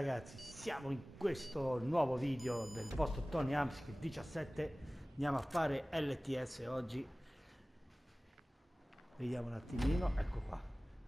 ragazzi, siamo in questo nuovo video del vostro Tony Amsic 17 Andiamo a fare LTS oggi. Vediamo un attimino, ecco qua.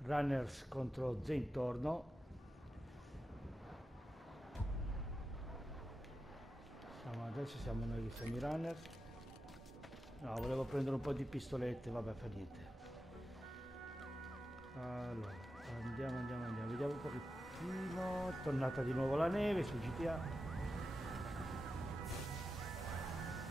Runners contro Zentorno. Siamo, Adesso siamo noi che siamo i runners No, volevo prendere un po' di pistolette, vabbè fa niente. Allora, andiamo, andiamo, andiamo, vediamo un po' pochettino, tornata di nuovo la neve su GTA.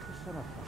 Che stanno a fare?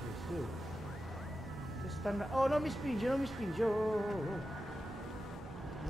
Che stanno... Oh, non mi spinge, non mi spinge, oh, oh, oh.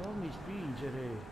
Non mi spingere.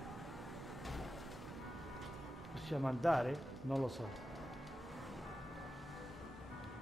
Possiamo andare? Non lo so.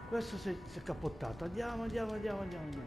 Questo si è, si è cappottato. Andiamo, andiamo, andiamo, andiamo, andiamo.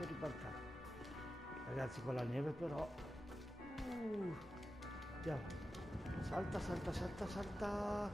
È ribaltato. Ragazzi, con la neve però... Uh, andiamo. Salta, salta, salta, salta.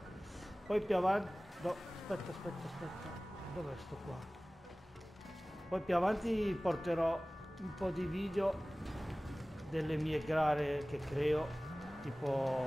Poi più avanti... No, aspetta, aspetta, aspetta. Dov'è sto qua? Poi più avanti porterò un po' di video delle mie gare che creo, tipo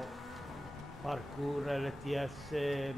parkour, LTS,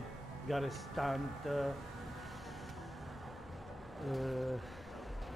gare stunt, eh,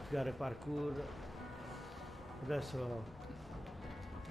gare parkour. Adesso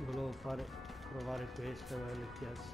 volevo fare provare questa l'LTS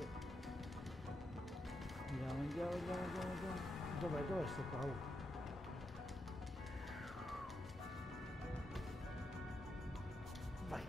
andiamo andiamo andiamo andiamo, andiamo. dov'è dov'è sto qua oh. vai.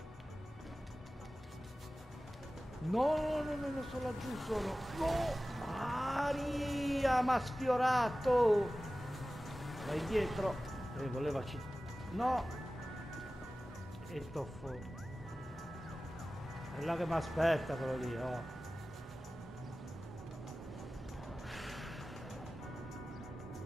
No no no no sono laggiù sono. No Maria mi ha sfiorato. Vai indietro e eh, voleva ci no. E toffo là che mi aspetta quello lì, oh.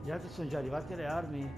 Gli altri sono già arrivati alle armi.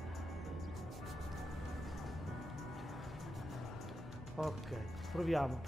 Ok, proviamo.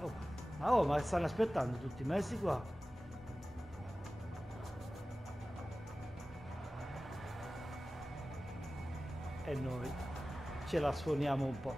Oh, ma oh, ma stanno aspettando tutti messi qua. E noi ce la suoniamo un po'.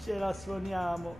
ce la suoniamo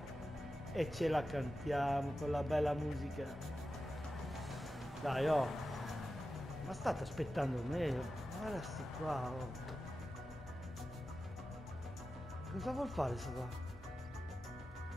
e ce la cantiamo con la bella musica. Dai, oh. Ma state aspettando me? Guarda sti qua, oh. Cosa vuol fare sto qua?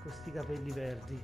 Con sti capelli verdi.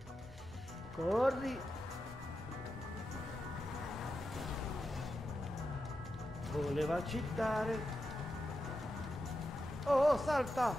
Corri! Voleva cittare Oh, oh, salta!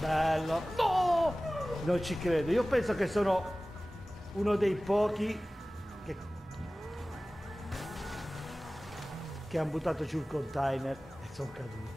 Bello! No! Non ci credo. Io penso che sono uno dei pochi che, che hanno buttato giù il container e sono caduto.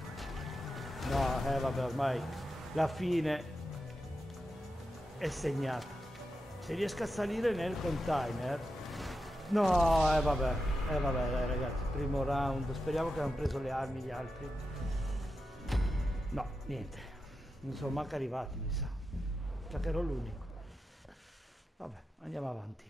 No, eh vabbè, ormai la fine è segnata. Se riesco a salire nel container... No, eh vabbè, eh vabbè dai ragazzi, primo round, speriamo che hanno preso le armi gli altri. No, niente, non sono manco arrivati mi sa, già che ero l'unico. Vabbè, andiamo avanti.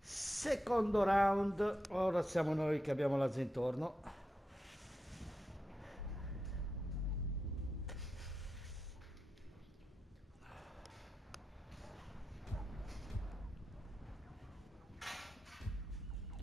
Secondo round, ora siamo noi che abbiamo la zentorno.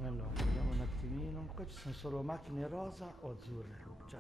Allora, vediamo un attimino. Qua ci sono solo macchine rosa o azzurre. Cioè,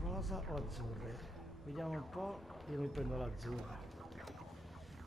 rosa o azzurre. Vediamo un po'. Io mi prendo l'azzurra.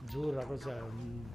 Azzurra, cos'è? Non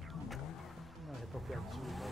è proprio azzurra.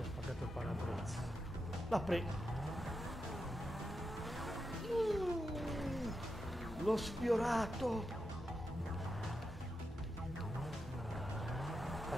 Ho spaccato il parabrezza. La pre... Mm, l'ho sfiorato!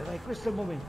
Vai, questo è il momento.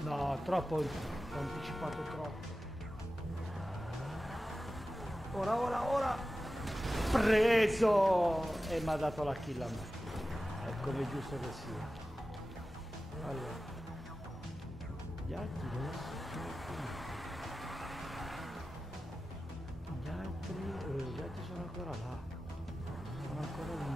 No, troppo, ho anticipato troppo. Ora, ora, ora. Preso! E mi ha dato la kill a me. È come giusto che sia. Allora. Gli altri dove Gli altri, eh, gli altri sono ancora là.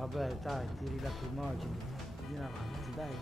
Vabbè, dai, tiri lacrimogeni. Vieni avanti, dai.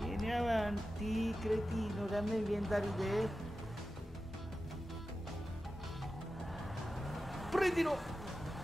Vieni avanti, cretino, che a me viene da ridere. Prendilo!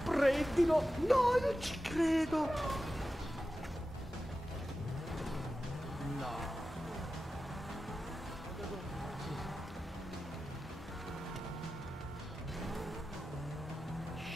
Prendilo! No, non ci credo!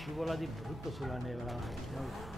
scivola di brutto sulla neve la macchina.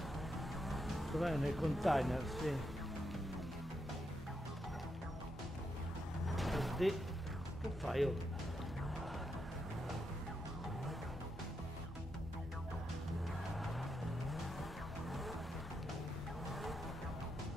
Dov'è nel container? Sì. Che fai io?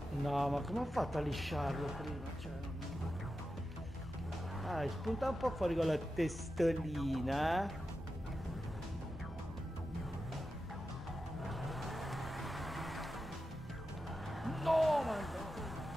No, ma come ho fatto a lisciarlo prima? Cioè, Dai, spunta un po' fuori con la testolina.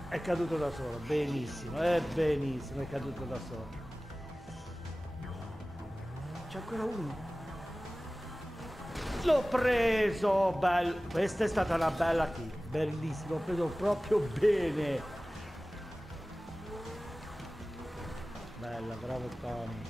È caduto da solo, benissimo, è benissimo, è caduto da solo. C'è ancora uno. L'ho preso, bello. Questa è stata una bella kill, bellissimo, l'ho preso proprio bene. Bella, bravo Tony.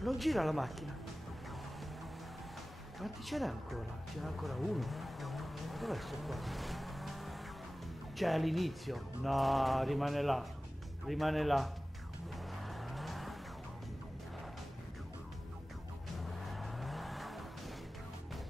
Non gira la macchina. Quanti ce n'è ancora? Ce n'è ancora uno. Dov'è sto qua? Cioè all'inizio? No, rimane là. Rimane là.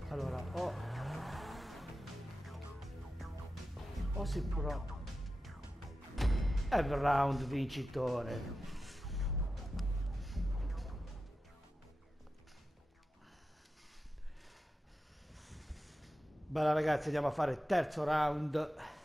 Allora, o... O si prova... È round vincitore. Bella ragazzi, andiamo a fare terzo round.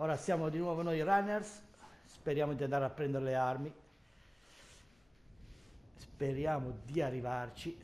Ora siamo di nuovo noi runners, speriamo di andare a prendere le armi, speriamo di arrivarci.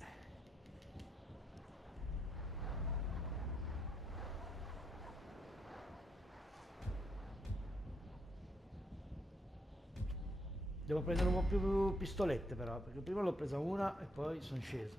Devo prendere un po' più pistolette però, perché prima l'ho presa una e poi sono sceso.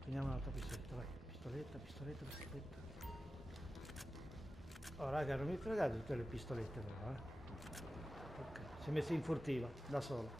Prendiamo un'altra pistoletta, vai pistoletta, pistoletta, pistoletta. Oh raga, non mi fregate tutte le pistolette però, eh. Ok, si è messo in furtiva, da solo.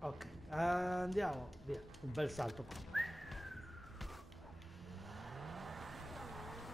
Ok, andiamo, via, un bel salto qua.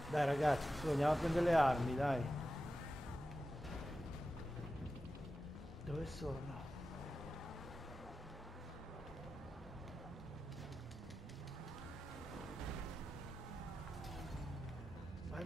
Dai ragazzi, su, andiamo a prendere le armi, dai. Dove sono?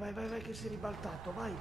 Vai, vai, vai, che si è ribaltato, vai.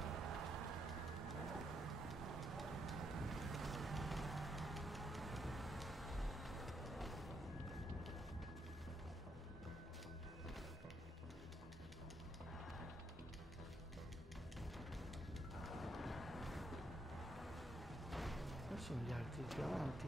Dove sono gli altri più avanti?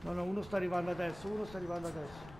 No, no, uno sta arrivando adesso, uno sta arrivando adesso.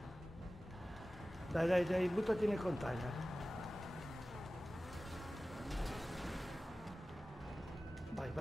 Dai, dai, dai, buttati nel container.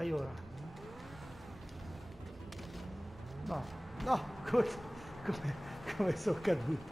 Vai ora. No, no, come, come, come sono caduto.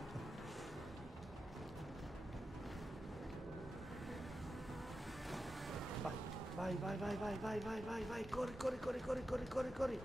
Vai, vai, vai, vai, vai, vai, vai, vai, corri, corri, corri, corri, corri, corri, corri,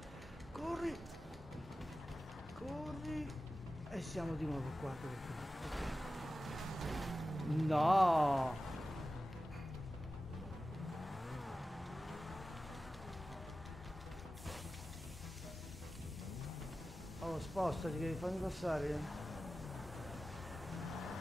corri, corri, e siamo di nuovo qua. No! Oh, spostati che fammi passare.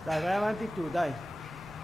Dai, vai avanti tu, dai.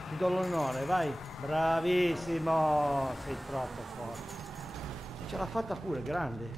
Ti do l'onore, vai. Bravissimo. Sei troppo forte. Ce l'ha fatta pure, grande.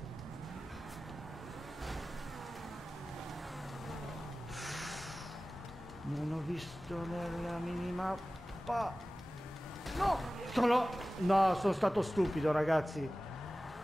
Non ho visto nella minimappa. No! Sono... No, sono stato stupido, ragazzi.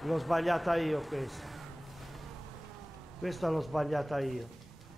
L'ho sbagliata io questa. Questa l'ho sbagliata io.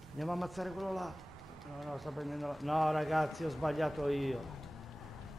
Andiamo a ammazzare quello là. No, no, sta prendendo la... No, ragazzi, ho sbagliato io.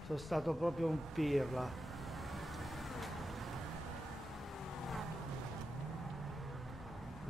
Sono stato proprio un pirla.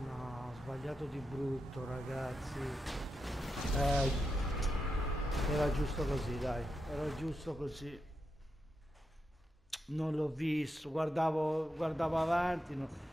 No, ho sbagliato di brutto ragazzi eh, era giusto così dai era giusto così non l'ho visto guardavo, guardavo avanti no.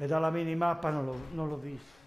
E dalla minimappa non l'ho, visto.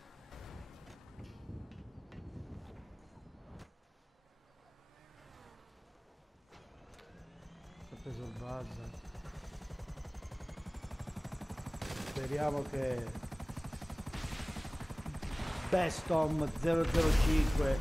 Ho preso il buzzer. Speriamo che Bestom 005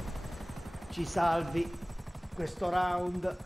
ci salvi questo round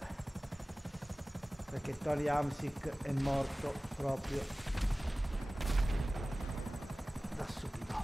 perché Tony Amsic è morto proprio da subito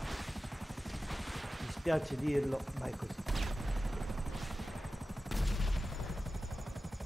mi spiace dirlo ma è così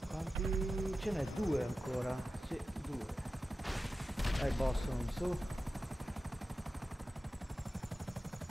quanti ce n'è due ancora sì due dai boss non su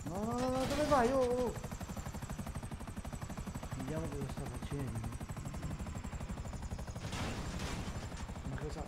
No, no, no, no, dove vai? Oh, oh. Vediamo cosa sta facendo. Ma cosa...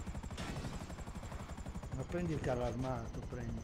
Ma prendi il carro armato, prendi.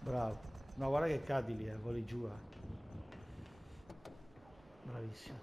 Bravo. No, guarda che cadi lì, eh, voli giù. Eh. Bravissimo.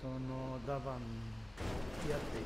Sono davanti a te.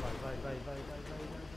Vai, vai, vai, vai, vai, vai, vai.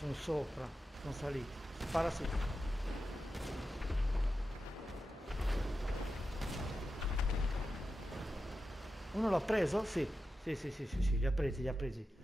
sono sopra, sono saliti. Spara su. Uno l'ha preso? Sì. Sì, sì, sì, sì, sì, li ha presi, li ha presi.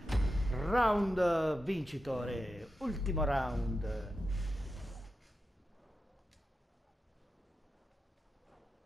Round vincitore, ultimo round.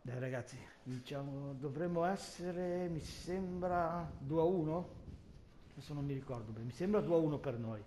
Dai ragazzi, diciamo, dovremmo essere, mi sembra, 2 a 1? Adesso non mi ricordo bene, mi sembra 2 a 1 per noi.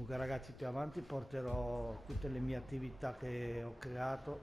Comunque ragazzi più avanti porterò tutte le mie attività che ho creato,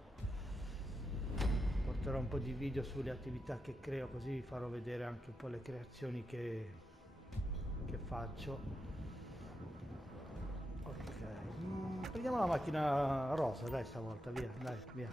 porterò un po' di video sulle attività che creo così vi farò vedere anche un po' le creazioni che, che faccio. Ok, mm, prendiamo la macchina rosa dai stavolta, via, dai, via.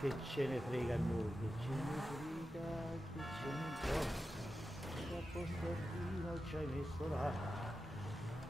Che ce ne frega noi, che ce ne frega, che ce ne importa. Che postardino ci hai messo là.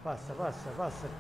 Passa, passa, passa.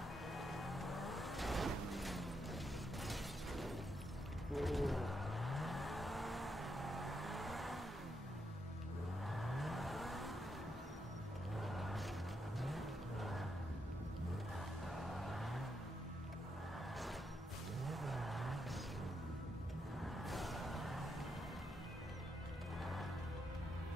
Uh.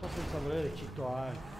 Po' senza volere cito anche.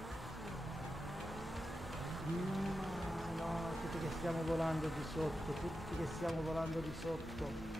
No, no, tutti che stiamo volando di sotto, tutti che stiamo volando di sotto.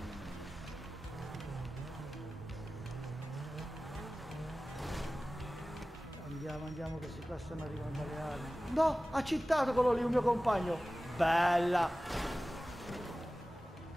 Andiamo, andiamo che si qua stanno arrivando le armi. No, ha citato quello lì, un mio compagno. Bella.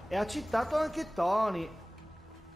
E ha citato anche Tony.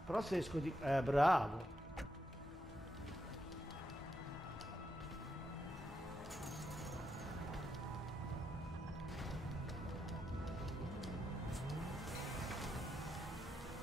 Però se esco di... Eh, bravo.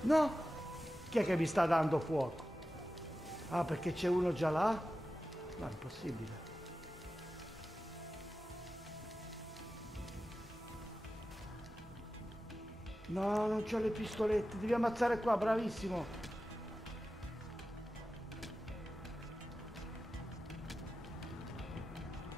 No? Chi è che mi sta dando fuoco? Ah, perché c'è uno già là? No, è impossibile. No, non c'ho le pistolette, devi ammazzare qua, bravissimo.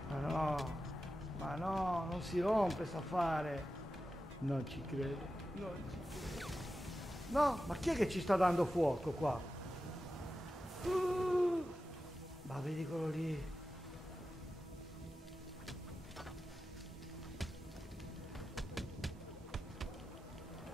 Ma no, ma no, non si rompe sta fare. Non ci credo, non ci credo. No, ma chi è che ci sta dando fuoco qua? Uh, ma vedi quello lì.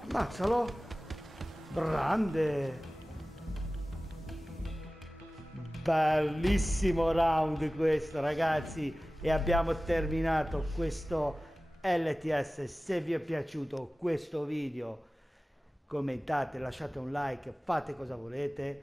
Ammazzalo. Grande. Bellissimo round questo ragazzi e abbiamo terminato questo LTS. Se vi è piaciuto questo video commentate, lasciate un like, fate cosa volete.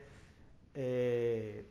Eh,